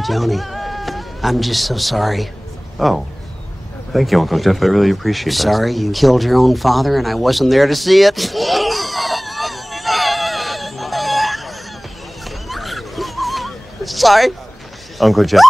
Joni, I'm just so sorry. Oh, thank you, Uncle Jeff. I really appreciate that. Sorry you killed your own father and I wasn't there to see it. sorry. Uncle Jeff,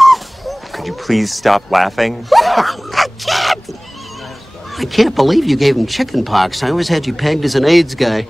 could you please stop laughing? I can't. I can't believe you gave him chicken pox. I always had you pegged as an AIDS guy.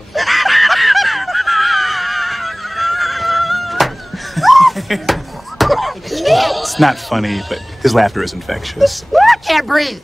It's not funny, but his laughter is infectious. I can't breathe.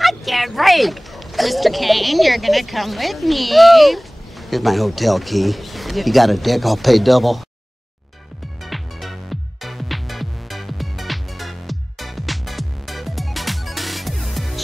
I can't breathe. Mr. Kane, you're gonna come with me. Here's my hotel key. You got a dick, I'll pay double.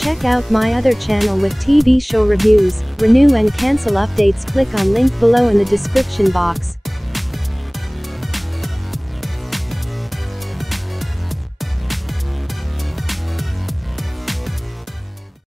Check out my other channel with TV show reviews, renew and cancel updates click on link below in the description box.